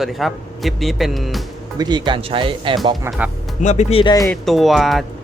สวัสดีครับ คลิปนี้เป็นวิธีการใช้ Airbox นะครับ เมื่อพี่ๆได้ตัว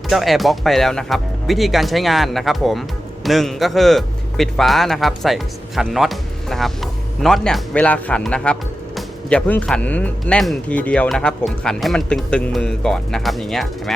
เจ้า Airbox ไปแล้วนะครับ วิธีการใช้งานนะครับผม 1 ก็คือปิดฝานะครับ ใส่ขันน็อตนะครับน็อตเนี่ยเวลาขันนะครับ อย่าเพิ่งขันแน่นทีเดียวนะครับ ผมขันให้มันตึงๆมือก่อนนะครับ อย่างเงี้ยเห็นไหม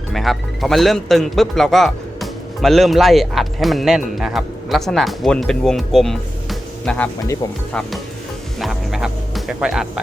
เห็นไหมครับพอมันเริ่มตึงปุ๊บเราก็มาเริ่มไล่อัดให้มันแน่นนะครับ ลักษณะวนเป็นวงกลมนะครับเหมือนที่ผมทำนะครับเห็นไหมครับ ค่อยๆอัดไป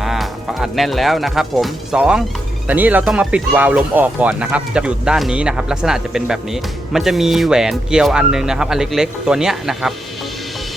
อ่าพออัดแน่นแล้วนะครับผม2แต่นี้เราต้องมาปิดวาล์วลมออกก่อนนะครับ จะอยู่ด้านนี้นะครับ ลักษณะจะเป็นแบบนี้ มันจะมีแหวนเกลียวอันหนึงนะครับ อันเล็กๆ ตัวเนี้ยนะครับ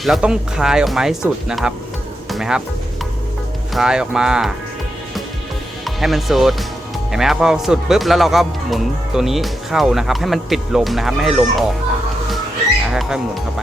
เราต้องคลายออกมาให้สุดนะครับ เห็นไหมครับ คลายออกมา ให้มันสุด เห็นไหมครับ พอสุดปุ๊บแล้วเราก็หมุนตัวนี้เข้านะครับ ให้มันปิดลมนะครับ ไม่ให้ลมออก ค่อยๆหมุนเข้าไป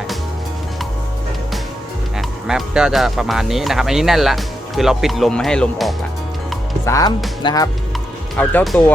นะแมปก็จะประมาณนี้นะครับ อันนี้แน่นละคือเราปิดลมไม่ให้ลมออกละสามนะครับ เอาเจ้าตัว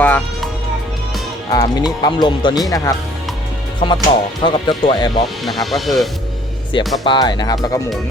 อ่ามินิปั๊มลมตัวนี้นะครับ เข้ามาต่อเข้ากับเจ้าตัว Airbox นะครับ ก็คือเสียบเข้าไปนะครับ แล้วก็หมุน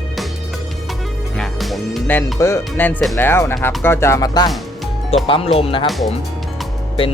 อะหมุนแน่นเป๊ะแน่นเสร็จแล้วนะครับ ก็จะมาตั้งตัวปั๊มลมนะครับผมเป็น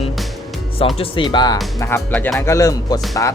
2.4 บาร์นะครับ หลังจากนั้นก็เริ่มกดสตาร์ท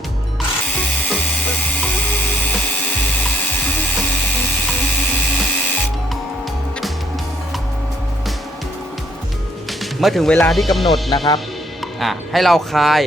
เมื่อถึงเวลาที่กำหนดนะครับอะให้เราคลาย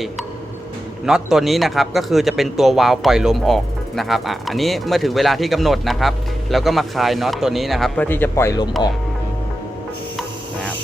น็อตตัวนี้นะครับก็คือจะเป็นตัววาล์วปล่อยลมออกนะครับอะอันนี้เมื่อถึงเวลาที่กำหนดนะครับเราก็มาคลายน็อตตัวนี้นะครับ เพื่อที่จะปล่อยลมออกนะครับ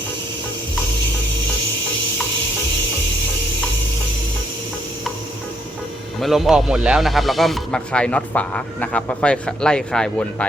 เมื่อลมออกหมดแล้วนะครับ เราก็มาคลายน็อตฝานะครับค่อยๆไล่คลายวนไป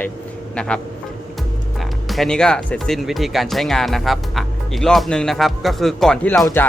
นะครับแค่นี้ก็เสร็จสิ้นวิธีการใช้งานนะครับอะ กรอบหนึ่งนะครับ ก็คือก่อนที่เราจะ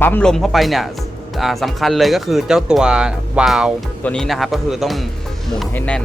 ปั๊มลมเข้าไปเนี่ยสำคัญเลยก็คือเจ้าตัววาล์วตัวนี้นะครับ ก็คือต้องหมุนให้แน่น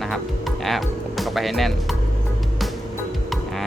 นะครับนะหมุนเข้าไปให้แน่นอ่า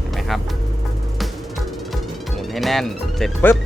เห็นไหมครับ หมุนให้แน่นเสร็จปุ๊บ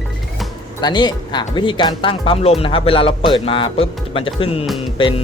ตอนนี้อ่าวิธีการตั้งปั๊มลมนะครับ เวลาเราเปิดมาปุ๊บมันจะขึ้นเป็น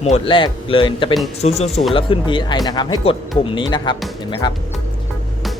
โหมดแรกเลยจะเป็น 0 0 0 แล้วขึ้น PSI นะครับ ให้กดปุ่มนี้นะครับ เห็นไหมครับ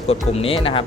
กดปุ่มนี้นะครับ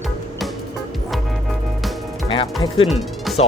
นะครับให้ขึ้น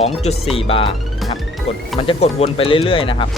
2.4 บาร์นะครับกดมันจะกดวนไปเรื่อยๆนะครับ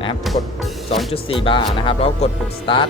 นะครับกด 2.4 บาร์นะครับแล้วก็กดปุ่ม start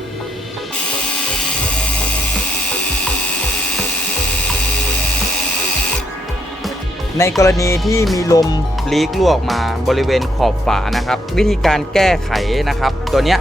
ในกรณีที่มีลมลีกรั่วออกมาบริเวณขอบฝานะครับ วิธีการแก้ไขนะครับ ตัวเนี้ย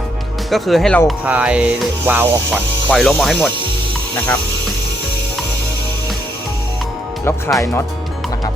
ก็คือให้เราคลายวาล์วออกก่อน ปล่อยลมออกให้หมดนะครับ แล้วคลายน็อตนะครับ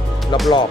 รอบ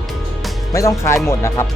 ๆ ไม่ต้องคลายหมดนะครับ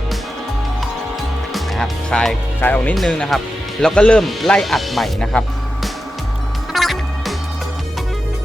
นะครับคลายคลายออกนิดนึงนะครับ แล้วก็เริ่มไล่อัดใหม่นะครับ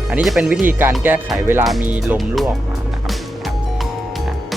อันนี้จะเป็นวิธีการแก้ไขเวลามีลมรั่วออกมานะครับ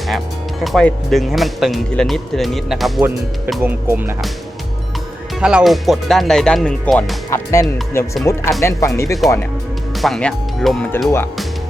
นะครับค่อยๆดึงให้มันตึงทีละนิดทีละนิดนะครับ วนเป็นวงกลมนะครับ ถ้าเรากดด้านใดด้านหนึ่งก่อน อัดแน่นอย่างสมมติอัดแน่นฝั่งนี้ไปก่อนเนี่ย ฝั่งเนี้ยลมมันจะรั่ว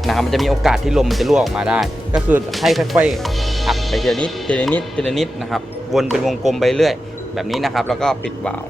นะครับมันจะมีโอกาสที่ลมมันจะรั่วออกมาได้ ก็คือให้ค่อยๆอัดไปทีละนิดทีละนิดทีละนิดนะครับวนเป็นวงกลมไปเรื่อยแบบนี้นะครับ แล้วก็ปิดวาล์ว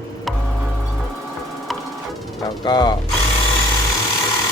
แล้วก็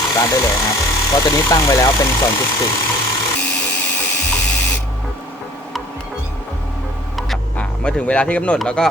สตาร์ทได้เลยครับเพราะตัวนี้ตั้งไว้แล้วเป็น2.4อ่าเมื่อถึงเวลาที่กำหนดแล้วก็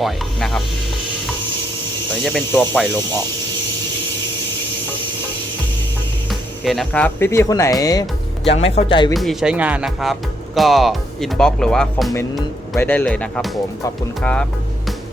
ปล่อยนะครับ ตัวนี้จะเป็นตัวปล่อยลมออก เคนะครับ พี่ๆคนไหนยังไม่เข้าใจวิธีใช้งานนะครับ ก็อินบ็อกซ์หรือว่าคอมเมนต์ไว้ได้เลยนะครับผมขอบคุณครับ